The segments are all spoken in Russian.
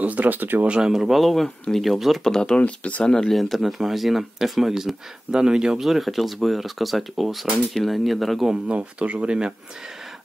Здравствуйте, уважаемые рыболовы! Видеообзор подготовлен специально для интернет-магазина F-Magazine. В данном видеообзоре хотелось бы рассказать о сравнительно недорогом, но в то же время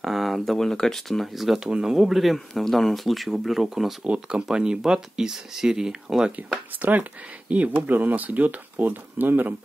а, довольно качественно изготовленном воблере. В данном случае воблерок у нас от компании BAT из серии Lucky Strike. И воблер у нас идет под номером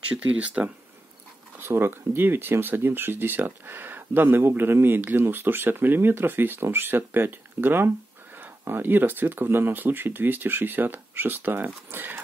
449 71 60. Данный воблер имеет длину 160 мм, весит он 65 грамм и расцветка в данном случае 266.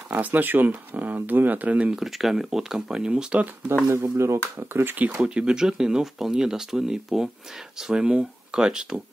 Оснащен а, двумя тройными крючками от компании Мустат данный воблерок. Крючки хоть и бюджетные, но вполне достойные по своему качеству.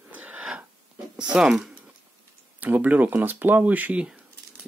Сам воблерок у нас плавающий,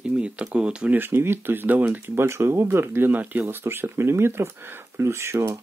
имеет такой вот внешний вид, то есть довольно-таки большой воблер, длина тела 160 мм, плюс еще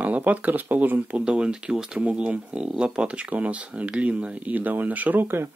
а лопатка расположена под довольно-таки острым углом. Лопаточка у нас длинная и довольно широкая.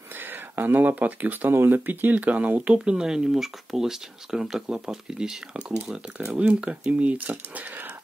А на лопатке установлена петелька, она утопленная немножко в полость, скажем так, лопатки. Здесь округлая такая выемка имеется.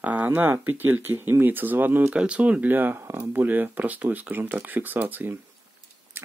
А на петельке имеется заводное кольцо для более простой, скажем так, фиксации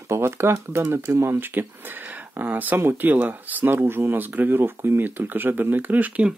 поводка к данной приманочке. Само тело снаружи у нас гравировку имеет только жаберные крышки.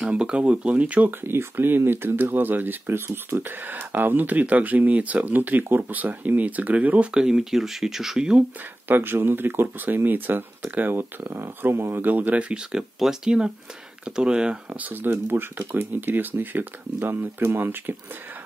А, боковой плавничок и вклеенные 3D глаза здесь присутствуют. А внутри также имеется, внутри корпуса имеется гравировка, имитирующая чешую. Также внутри корпуса имеется такая вот а, хромовая голографическая пластина, которая создает больше такой интересный эффект данной приманочки.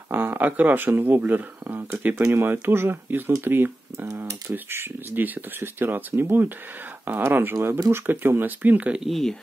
А, окрашен воблер, а, как я понимаю, тоже изнутри. А, то есть здесь это все стираться не будет. Оранжевая брюшка, темная спинка и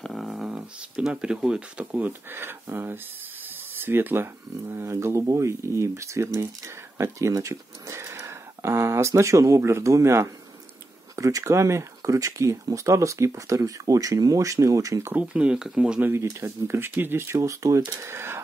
спина переходит в такой вот светло-голубой и бесцветный оттеночек. Оснащен воблер двумя крючками. Крючки мустадовские, повторюсь, очень мощные, очень крупные. Как можно видеть, одни крючки здесь чего стоят.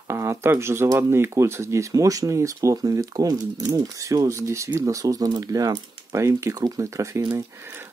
А также заводные кольца здесь мощные, с плотным витком. Ну, все здесь видно, создано для поимки крупной трофейной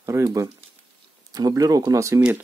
рыбы. Воблерок у нас имеет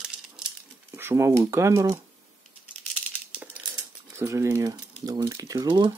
шумовую камеру. К сожалению, довольно-таки тяжело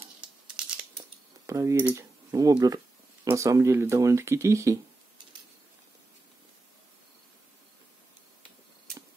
проверить. Воблер на самом деле довольно-таки тихий.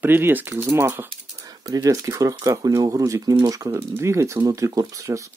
при резких взмахах, при резких рывках у него грузик немножко двигается внутри корпуса. Сейчас,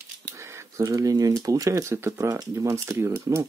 к сожалению, не получается это продемонстрировать. Но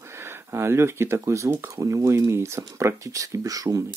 а, легкий такой звук у него имеется, практически бесшумный.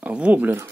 Воблер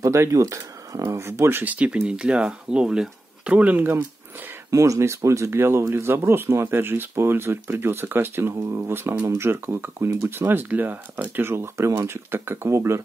подойдет а, в большей степени для ловли троллингом. Можно использовать для ловли в заброс, но опять же использовать придется кастинговую, в основном джерковую какую-нибудь снасть для тяжелых приманочек, так как воблер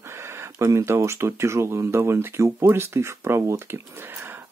помимо того, что тяжелый, он довольно-таки упористый в проводке.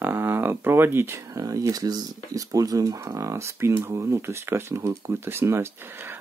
А, проводить, а, если используем а, спиннинговую, ну то есть кастинговую какую-то снасть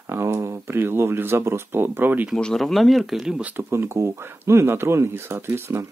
при ловле в заброс, проводить можно равномеркой, либо стоп go. Ну и на троллинге, соответственно,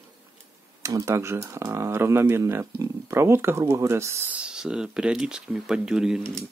также равномерная проводка, грубо говоря, с периодическими поддергиваниями.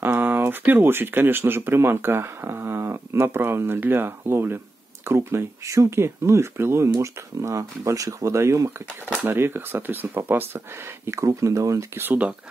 В первую очередь, конечно же, приманка направлена для ловли крупной щуки, ну и в прилове может на больших водоемах, каких-то на реках, соответственно, попасться и крупный довольно-таки судак.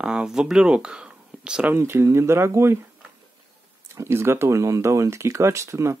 А воблерок сравнительно недорогой, изготовлен он довольно-таки качественно.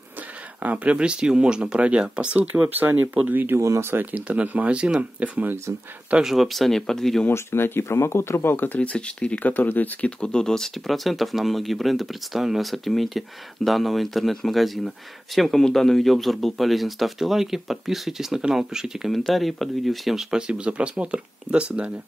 А приобрести его можно, пройдя по ссылке в описании под видео на сайте интернет-магазина F-Magazine. Также в описании под видео можете найти промокод рыбалка34, который дает скидку до 20% на многие бренды, представленные в ассортименте данного интернет-магазина. Всем, кому данный видеообзор был полезен, ставьте лайки, подписывайтесь на канал, пишите комментарии под видео. Всем спасибо за просмотр. До свидания.